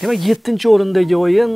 demak yettinchi o'rindagi o'yin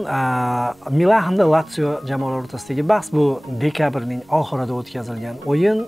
milan hamda latsio jamoalari o'rtasidagi bahs bu dekabrning oxirida o'tkazilgan o'yin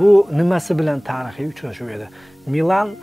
bu nimasi bilan tarixiy uchrashuv edi? Milan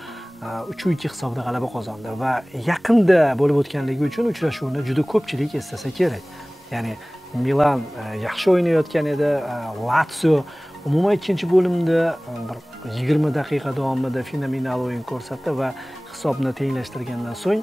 uch ikki hisobda g'alaba qozondi va yaqinda bo'lib o'tganligi uchun uchrashuvni juda ko'pchilik eslasa kerak. Ya'ni milan yaxshi o'ynayotgan edi latsio umuman ikkinchi bo'limda bir yigirma daqiqa davomida fenomenal o'yin ko'rsatdi va hisobni tenglashtirgandan so'ng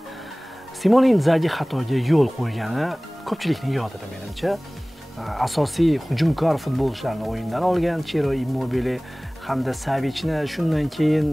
simon inzagi xatoga yo'l qo'ygani ko'pchilikning yodida menimcha. Asosiy hujumkor futbolchilarni o'yindan olgan chiro immobile hamda savichni shundan keyin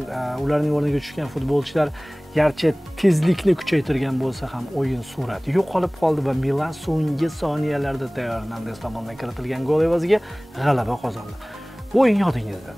ularning o'rniga tushgan futbolchilar garchi tezlikni kuchaytirgan bo'lsa ham o'yin sur'ati yo'qolib qoldi va milan so'nggi soniyalarda teo hernandes tomonidan kiritilgan gol evaziga g'alaba qozondi. Bu o'yin yodingizda.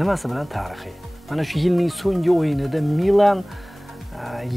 Nimasi bilan tarixiy? Mana shu yilning so'nggi o'yinida milan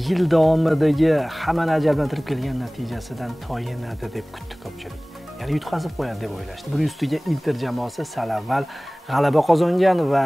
yil davomidagi hammani ajablantirib kelgan natijasidan toyinadi deb kutdi ko'pchilik. Ya'ni yutqazib qo'yadi deb o'ylashdi. Buning ustiga inter jamoasi sal avval g'alaba qozongan va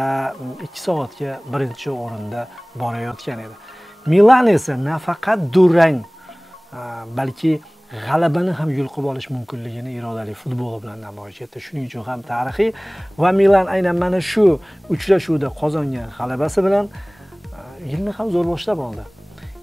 ikki soatga birinchi o'rinda borayotgan edi. Milan esa nafaqat durang balki g'alabani ham yulqib olish mumkinligini irodali futboli bilan namoyish etdi. Shuning uchun ham tarixiy va milan aynan mana shu uchrashuvda qozongan g'alabasi bilan yilni ham zo'r boshlab oldi.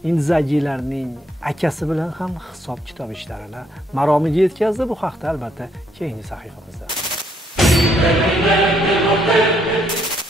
Inzagilarning akasi bilan ham hisob kitob ishlarini maromiga yetkazdi bu haqda albatta keyingi sahifamizda.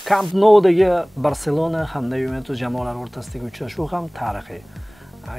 Kamp noudagi barselona hamda yuventus jamoalari o'rtasidagi uchrashuv ham tarixiy.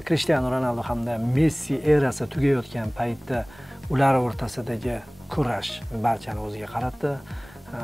Krishtianu ronaldu hamda messi erasi tugayotgan paytda ular o'rtasidagi kurash barchani o'ziga qaratdi.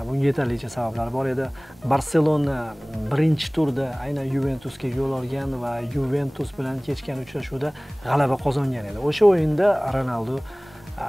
Bunga yetarlicha sabablar bor edi. Barselona birinchi turda aynan yuventusga yo'l olgan va yuventus bilan kechgan uchrashuvda g'alaba qozongan edi. O'sha o'yinda ronaldu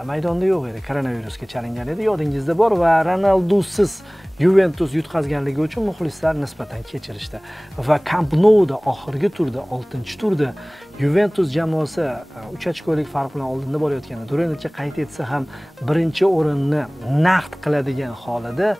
maydonda yo'q edi koronavirusga chalingan edi. Yodingizda bor va ronaldusiz yuventus yutqazganligi uchun muxlislar nisbatan kechirishdi. Va kamp nouda oxirgi turda oltinchi turda yuventus jamoasi e, uch ochkolik farq bilan oldinda borayotganda durenetga qayd etsa ham birinchi o'rinni naqd qiladigan holida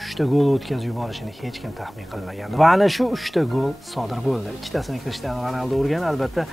uchta gol o'tkazib yuborishini hech kim taxmin qilmagandi. Va ana shu uchta gol sodir bo'ldi. Ikkitasini krishtianu ronaldu urgan albatta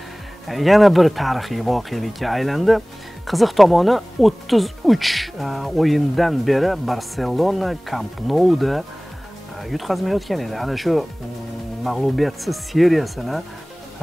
yana bir tarixiy voqelikka aylandi. Qiziq tomoni 33 e, o'yindan beri barselona kamp nouda e, yutqazmayotgan edi. Ana shu mm, mag'lubiyatsiz seriyasini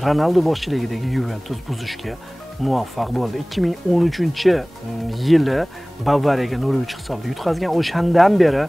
ronaldu boshchiligidagi yuventus buzishga muvaffaq bo'ldi. 2013 mm, yili bavariyaga 0-3 hisobda yutqazgan o'shandan beri e,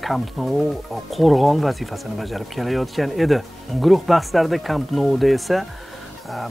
kamp nou qo'rg'on vazifasini bajarib kelayotgan edi. Guruh bahslarida kamp nouda esa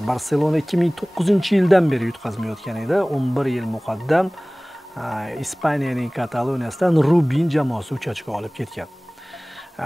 barselona 2009 yildan beri yutqazmayotgan edi. 11 yil muqaddam ispaniyaning kataloniyasidan rubin jamoasi 3 ochko olib ketgan.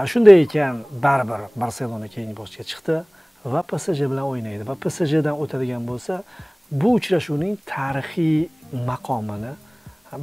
Shunday ekan baribir barselona keyingi bosqichga chiqdi va psj bilan o'ynaydi. Va psjdan o'tadigan bo'lsa bu uchrashuvning tarixiy maqomini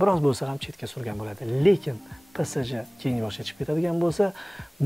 biroz bo'lsa ham chetga surgan bo'ladi. Lekin psj keyingi bosqichga chiqib ketadigan bo'lsa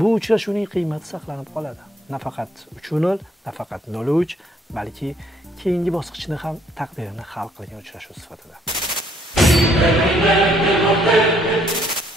bu uchrashuvning qiymati saqlanib qoladi. Nafaqat 3-0, nafaqat 0-3, balki keyingi bosqichni ham taqdirini hal qilgan uchrashuv sifatida.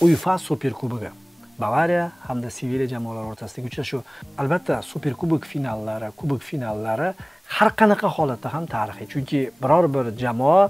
UEFA Superkubogi Bavariya hamda Sevilya jamoalari o'rtasidagi uchrashuv. Albatta, Superkubok finallari, kubok finallari har qanaqa holatda ham tarixiy, chunki biror bir jamoa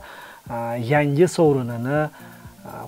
yangi sovrinini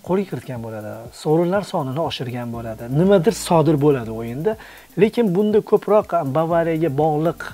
qo'lga kiritgan bo'ladi. Sovrinlar sonini oshirgan bo'ladi. Nimadir sodir bo'ladi o'yinda. Lekin bunda ko'proq e, bavariyaga bog'liq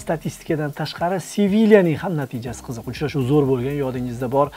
statistikadan tashqari sevilyaning ham natijasi qiziq. Uchrashuv zo'r bo'lgan yodingizda bor.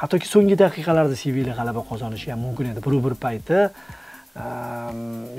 Hattoki so'nggi daqiqalarda sevilya g'alaba qozonishi ham mumkin edi. Bir bir payti e,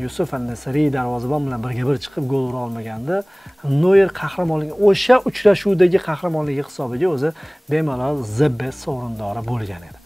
yusuf annasariy darvozabon bilan birga bir chiqib gol ura olmaganda noyer qahramonligi o'sha uchrashuvdagi qahramonligi hisobiga o'zi bemalol the best sovrindori bo'lgan edi.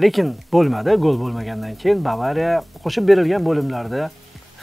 Lekin bo'lmadi gol bo'lmagandan keyin bavariya qo'shib berilgan bo'limlarda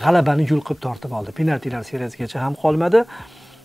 g'alabani yulqib tortib oldi. Penaltilar seriyasigacha ham qolmadi.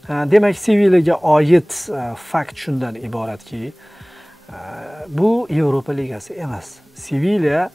Demak sevilyaga oid fakt shundan iboratki bu yevropa ligasi emas. Sevilya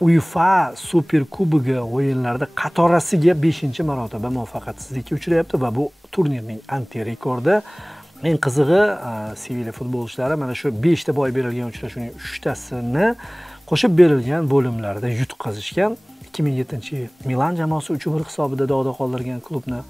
uefa superkubogi o'yinlarida qatorasiga beshinchi marotaba muvaffaqiyatsizlikka uchrayapti va bu turnirning anti rekordi eng qizig'i sevilya futbolchilari mana shu 5 ta boy berilgan uchrashuvning tasini qo'shib berilgan bo'limlarda yutqazishgan. 2007 yil milan jamoasi 3-1 hisobida dog'da qoldirgan klubni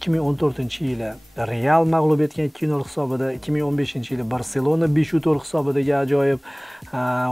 2014 yili real mag'lub etgan 2-0 hisobida 2015 yili barselona 5-4 hisobidagi ajoyib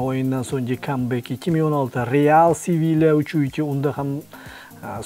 o'yindan so'nggi kambek 2016 real sevilla 3-2 unda ham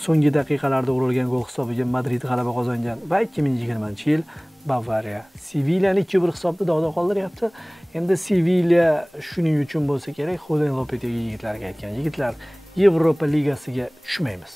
so'nggi daqiqalarda urilgan gol hisobiga madrid g'alaba qozongan va 2020 yil bavariya. Sevilyani ikki bir hisobda dog'da qoldiryapti. Endi sevilya shuning uchun bo'lsa kerak xoden lopetegi yigitlarga aytgan yigitlar yevropa ligasiga tushmaymiz.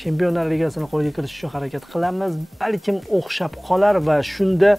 Chempionlar ligasini qo'lga kiritish uchun harakat qilamiz balkim o'xshab qolar va shunda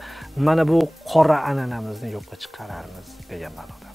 mana bu qora an'anamizni yo'qqa chiqararmiz degan ma'noda.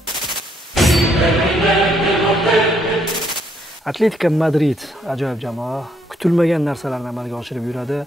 Atletika madrid ajoyib jamoa. Kutilmagan narsalarni amalga oshirib yuradi.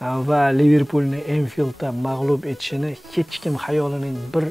Va liverpulni enfildda mag'lub etishini hech kim xayolining bir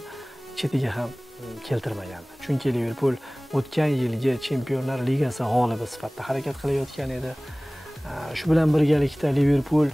chetiga ham keltirmagandi chunki liverpul o'tgan yilgi chempionlar ligasi g'olibi sifatida harakat qilayotgan edi. Shu bilan birgalikda liverpul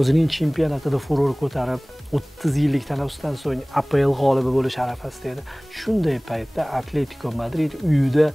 o'zining chempionatida furor ko'tarib o'ttiz yillik tanaffusdan so'ng apl g'olibi bo'lish arafasida edi. Shunday paytda atletiko madrid uyida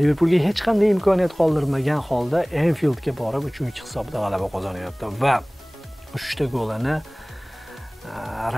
liverpulga hech qanday imkoniyat qoldirmagan holda enfieldga borib uch ikki hisobda g'alaba qozonyapti va uchta golini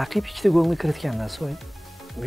raqib ikkita golni kiritgandan so'ng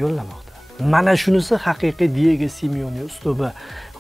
yo'llamoqda. Mana shunisi haqiqiy diego simeone uslubi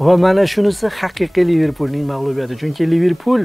va mana shunisi haqiqiy liverpulning mag'lubiyati. Chunki liverpul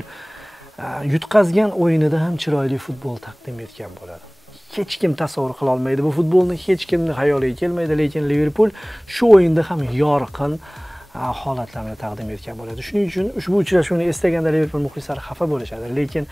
yutqazgan o'yinida ham chiroyli futbol taqdim etgan bo'ladi. Hech kim tasavvur qila olmaydi. Bu futbolni hech kimni xayoliga kelmaydi lekin liverpul shu o'yinda ham yorqin holatlarni taqdim etgan bo'ladi. Shuning uchun ushbu uchrashuvni eslaganda liverpul muxlislari xafa bo'lishadi. Lekin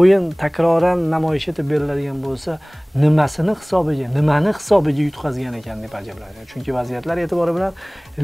o'yin takroran namoyish etib beriladigan bo'lsa nimasini hisobiga nimani hisobiga yutqazgan ekan deb ajablanadi. Chunki vaziyatlar e'tibori bilan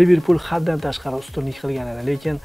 liverpul haddan tashqari ustunlik qilgan edi. Lekin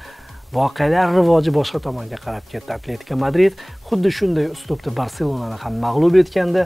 voqealar rivoji boshqa tomonga qarab ketdi. Atletika madrid xuddi shunday uslubda barselonani ham mag'lub etganda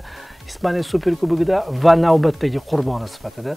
ispaniya superkubogida va navbatdagi qurboni sifatida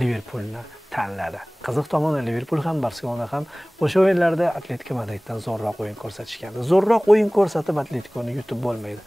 liverpulni tanladi. Qiziq tomoni liverpul ham barselona ham o'sha o'yinlarda atletiko madriddan zo'rroq o'yin ko'rsatishgandi. Zo'rroq o'yin ko'rsatib atletikoni yutib bo'lmaydi.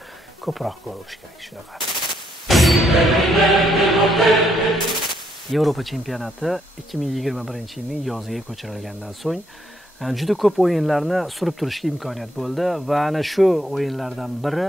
Ko'proq gol urish kerak shunaqa. Yevropa chempionati 2021 yilning yoziga ko'chirilgandan so'ng e, juda ko'p o'yinlarni surib turishga imkoniyat bo'ldi va ana shu o'yinlardan biri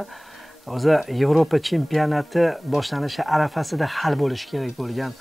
o'zi yevropa chempionati boshlanishi arafasida hal bo'lishi kerak bo'lgan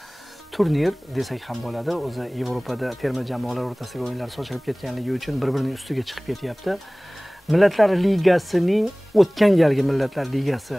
turnir desak ham bo'ladi. O'zi yevropada terma jamoalar o'rtasidagi o'yinlar sochilib ketganligi uchun bir birining ustiga chiqib ketyapti. Millatlar ligasining o'tgan galgi millatlar ligasi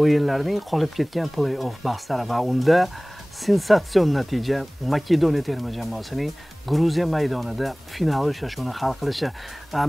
o'yinlarining qolib ketgan play off bahslari va unda sensatsion natija makedoniya terma jamoasining gruziya maydonida final uchrashuvini hal qilishi.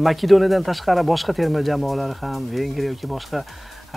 Makedoniyadan tashqari boshqa terma jamoalar ham vengriya yoki boshqa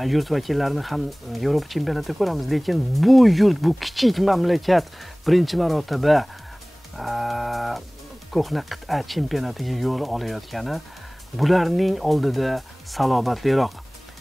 yurt vakillarini ham e, yevropa chempionatida ko'ramiz lekin bu yurt bu kichik mamlakat birinchi marotaba e, ko'hna qit'a chempionatiga yo'l olayotgani bularning oldida salobatliroq.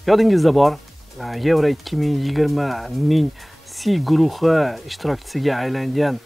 Yodingizda bor e, yevro ikki ming c guruhi ishtirokchisiga aylangan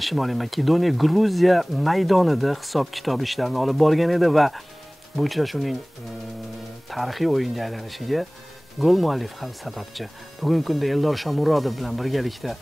shimoliy makedoniya gruziya maydonida hisob kitob ishlarini olib borgan edi va bu uchrashuvning mm, tarixiy o'yinga aylanishiga gol muallif ham sababchi. Bugungi kunda eldor shomurodov bilan birgalikda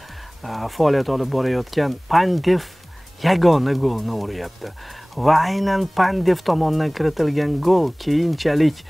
faoliyat olib borayotgan pandev yagona golni uryapti va aynan pandev tomonidan kiritilgan gol keyinchalik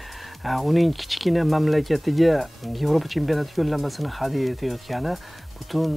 uning kichkina mamlakatiga yevropa chempionati yo'llanmasini hadya etayotgani butun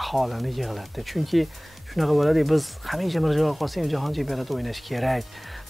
aholini yig'latdi. Chunki shunaqa bo'ladi biz hamisha mirjalol qosimov jahon chempionati o'ynashi kerak.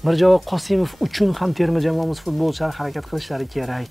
Mirjalol qosimov uchun ham terma jamoamiz futbolchilari harakat qilishlari kerak.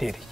Dedik.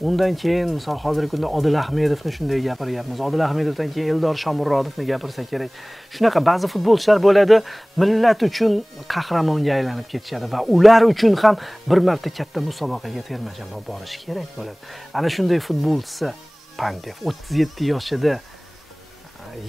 Undan keyin misol hozirgi kunda odil ahmedovni shunday gapiryapmiz. Odil ahmedovdan keyin eldor shomurodovni gapirsa kerak. Shunaqa ba'zi futbolchilar bo'ladi millat uchun qahramonga aylanib ketishadi va ular uchun ham bir marta katta musobaqaga terma jamoa borishi kerak bo'ladi. Ana shunday futbolchisi pandev o'ttiz yetti yoshida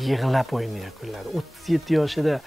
yig'lab o'yinni yakunladi o'ttiz yetti yoshida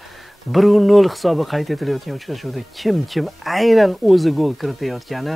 bir nol hisobi qayd etilayotgan uchrashuvda kim kim aynan o'zi gol kiritayotgani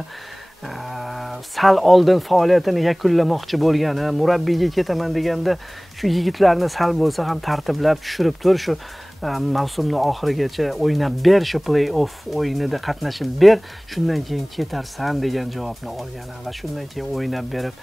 sal oldin faoliyatini yakunlamoqchi bo'lgani murabbiyga ketaman deganda shu yigitlarni sal bo'lsa ham tartiblab tushirib tur shu e, mavsumni oxirigacha o'ynab ber shu play off o'yinida qatnashib ber shundan keyin ketarsan degan javobni olgani va shundan keyin o'ynab berib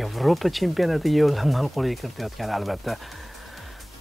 yevropa chempionatiga yo'llanmani qo'lga kiritayotgani albatta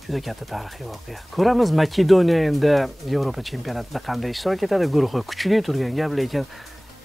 juda katta tarixiy voqea. Ko'ramiz makedoniya endi yevropa chempionatida qanday ishtirok etadi? Guruhi kuchli turgan gap lekin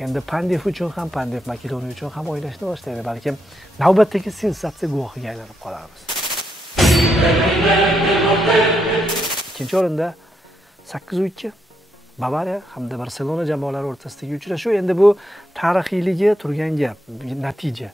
endi pandev uchun ham pandev makedoniya uchun ham o'ynashni boshlaydi balkim navbatdagi sensatsiya guvohiga aylanib qolamiz. Ikkinchi o'rinda sakkizu ikki bavariya hamda barselona jamoalari o'rtasidagi uchrashuv. Endi bu tarixiyligi turgan gap natija.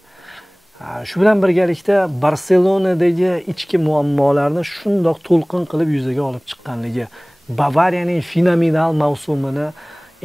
Shu bilan birgalikda barselonadagi ichki muammolarni shundoq to'lqin qilib yuzaga olib chiqqanligi bavariyaning fenomenal mavsumini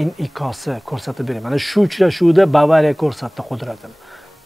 in'ikosi ko'rsatib beradi mana shu uchrashuvda bavariya ko'rsatdi qudratini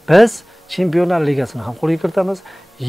biz chempionlar ligasini ham qo'lga kiritamiz.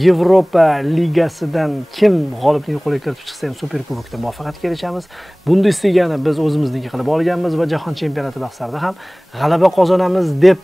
Yevropa ligasidan kim g'oliblikni qo'lga kiritib chiqsa ham super kubokda muvaffaqiyatga erishamiz bundesligani biz o'zimizniki qilib olganmiz va jahon chempionati bahslarida ham g'alaba qozonamiz deb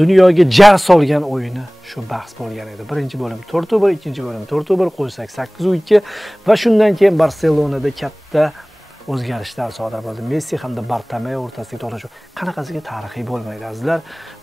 dunyoga jar solgan o'yini shu bahs bo'lgan edi. Birinchi bo'lim to'rtu bir ikkinchi bo'lim to'rtu bir qo'ysak sakkizu ikki va shundan keyin barselonada katta o'zgarishlar sodir bo'ldi. Messi hamda bartomeo o'rtasidagi to'qnashuv qanaqasiga tarixiy bo'lmaydi azizlar?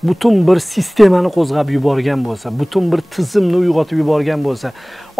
Butun bir sistemani qo'zg'ab yuborgan bo'lsa butun bir tizimni uyg'otib yuborgan bo'lsa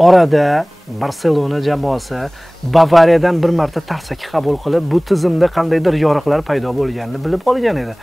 orada barselona jamoasi bavariyadan bir marta tarsaki qabul qilib bu tizimda qandaydir yoriqlar paydo bo'lganini bilib olgan edi.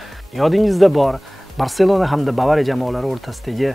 Yodingizda bor barselona hamda bavariya jamoalari o'rtasidagi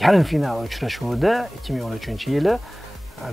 yarim final uchrashuvida 2013 yili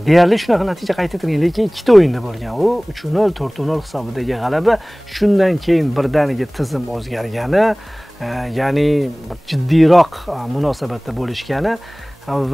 deyarli shunaqa natija qayd etilgan lekin ikkita o'yinda bo'lgan. U uch nol to'rt nol hisobidagi g'alaba. Shundan keyin birdaniga tizim o'zgargani e, ya'ni jiddiyroq e, munosabatda bo'lishgani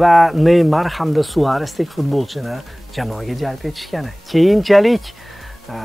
va neymar hamda suaresdek futbolchini jamoaga jalb etishgani. Keyinchalik e,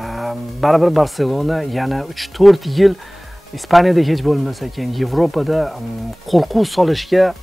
baribir barselona yana uch to'rt yil ispaniyada hech bo'lmasa keyin yevropada qo'rquv solishga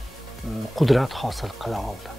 qudrat hosil qila oldi.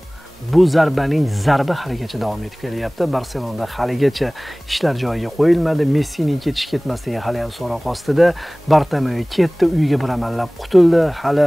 Bu zarbaning zarbi haligacha davom etib kelyapti. Barselonada haligacha ishlar joyiga qo'yilmadi. Messining ketish ketmasligi hali ham so'roq ostida. Bartomeu ketdi uyiga bir amallab qutuldi hali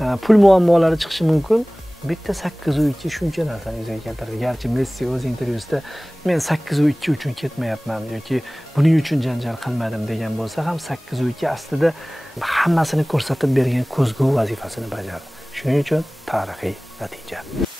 e, pul muammolari chiqishi mumkin. Bitta sakkizu ikki shuncha narsani yuzaga keltirdi. Garchi messi o'z intervyusida men sakkizu ikki uchun ketmayapman yoki buning uchun janjal qilmadim degan bo'lsa ham sakkizu ikki aslida hammasini ko'rsatib bergan ko'zgu vazifasini bajardi. Shuning uchun tarixiy natija.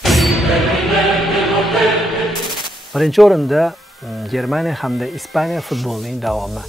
Birinchi o'rinda mm, germaniya hamda ispaniya futbolining davomi.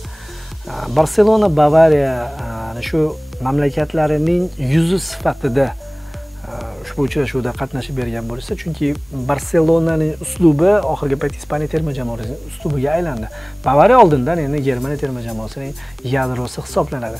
Barselona bavariya ana shu mamlakatlarining yuzi sifatida ushbu uchrashuvda qatnashib bergan bo'lsa chunki barselonaning uslubi oxirgi payt ispaniya terma jamoasining uslubiga aylandi. Bavariya oldindan endi germaniya terma jamoasining yadrosi hisoblanadi.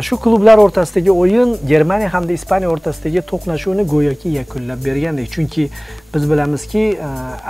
Shu klublar o'rtasidagi o'yin germaniya hamda ispaniya o'rtasidagi to'qnashuvni go'yoki yakunlab bergandek. Chunki biz bilamizki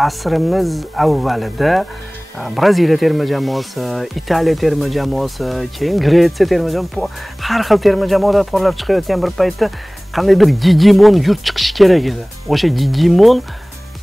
asrimiz avvalida braziliya terma jamoasi italiya terma jamoasi keyin gretsiya terma jamoasi har xil terma jamoalar porlab chiqayotgan bir paytda qandaydir gegemon yurt chiqishi kerak edi. O'sha gegemon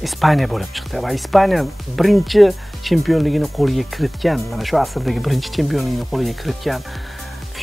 ispaniya bo'lib chiqdi va ispaniya birinchi chempionligini qo'lga kiritgan mana shu asrdagi birinchi chempionligini qo'lga kiritgan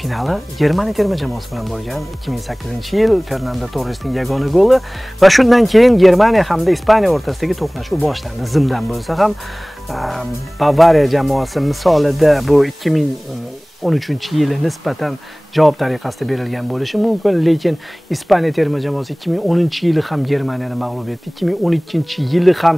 finali germaniya terma jamoasi bilan bo'lgan 2008 yil fernando torresning yagona goli va shundan keyin germaniya hamda ispaniya o'rtasidagi to'qnashuv boshlandi. Zimdan bo'lsa ham ehm, bavariya jamoasi misolida bu 2013 yili nisbatan javob tariqasida berilgan bo'lishi mumkin lekin ispaniya terma jamoasi 2010 yili ham germaniyani mag'lub etdi. 2012 yili ham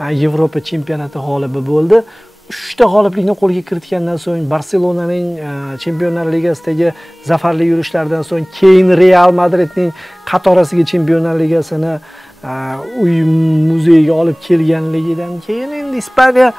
ehm, yevropa chempionati g'olibi bo'ldi. Uchta g'oliblikni qo'lga kiritgandan so'ng barselonaning e, chempionlar ligasidagi zafarli yurishlaridan so'ng keyin real madridning qatorasiga chempionlar ligasini e, uy muzeyiga olib kelganligidan keyin endi ispaniya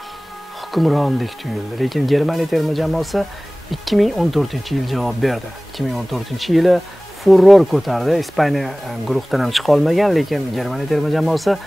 hukmrondek tuyuldi. Lekin germaniya terma jamoasi 2014 yil javob berdi. 2014 yili furor ko'tardi. Ispaniya e, guruhdan ham chiqa olmagan lekin germaniya terma jamoasi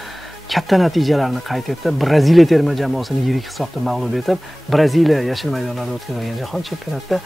katta natijalarni qayd etdi. Braziliya terma jamoasini yirik hisobda mag'lub etib braziliya yashil maydonlarda o'tkazilgan jahon chempionatida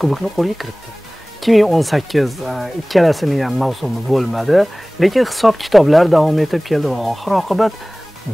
kubokni qo'lga kiritdi. Ikki ming o'n sakkiz e, ikkalasini ham mavsumi bo'lmadi lekin hisob kitoblar davom etib keldi va oxir oqibat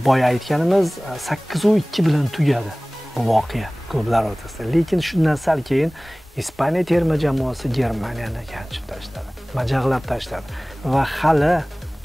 boya aytganimiz e, sakkizu ikki bilan tugadi bu voqea klublar o'rtasida. Lekin shundan sal keyin ispaniya terma jamoasi germaniyani yanchib tashladi majag'lab tashladi va hali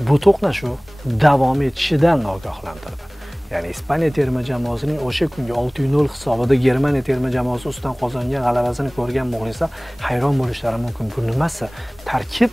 bu to'qnashuv davom etishidan ogohlantirdi. Ya'ni ispaniya terma jamoasining o'sha kungi 6-0 hisobida germaniya terma jamoasi ustidan qozongan g'alabasini ko'rgan muxlislar hayron bo'lishlari mumkin. Bu nimasi? Tarkib?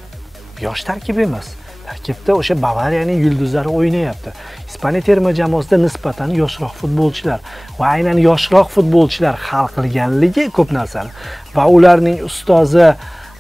Yosh tarkib emas. Tarkibda o'sha bavariyaning yulduzlari o'ynayapti. Ispaniya terma jamoasida nisbatan yoshroq futbolchilar va aynan yoshroq futbolchilar hal qilganligi ko'p narsani va ularning ustozi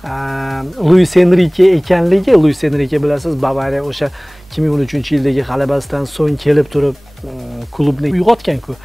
luis enrike ekanligi luis enrike bilasiz bavariya o'sha 2013 yildagi g'alabasidan so'ng kelib turib klubni uyg'otganku.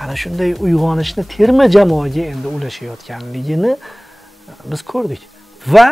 Ana shunday uyg'onishni terma jamoaga endi ulashayotganligini biz ko'rdik. Va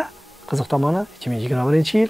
qiziq tomoni 2021 yil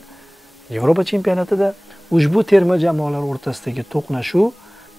yevropa chempionatida ushbu terma jamoalar o'rtasidagi to'qnashuv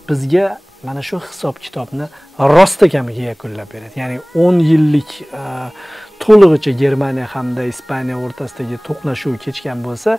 bizga mana shu hisob kitobni rostakamiga yakunlab beradi. Ya'ni 10 yillik to'lig'icha germaniya hamda ispaniya o'rtasidagi to'qnashuv kechgan bo'lsa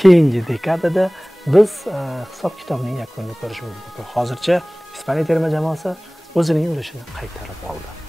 keyingi dekadada biz e, hisob kitobning yakunini ko'rishimiz mumkin. Hozircha ispaniya terma jamoasi o'zining ulushini qaytarib oldi.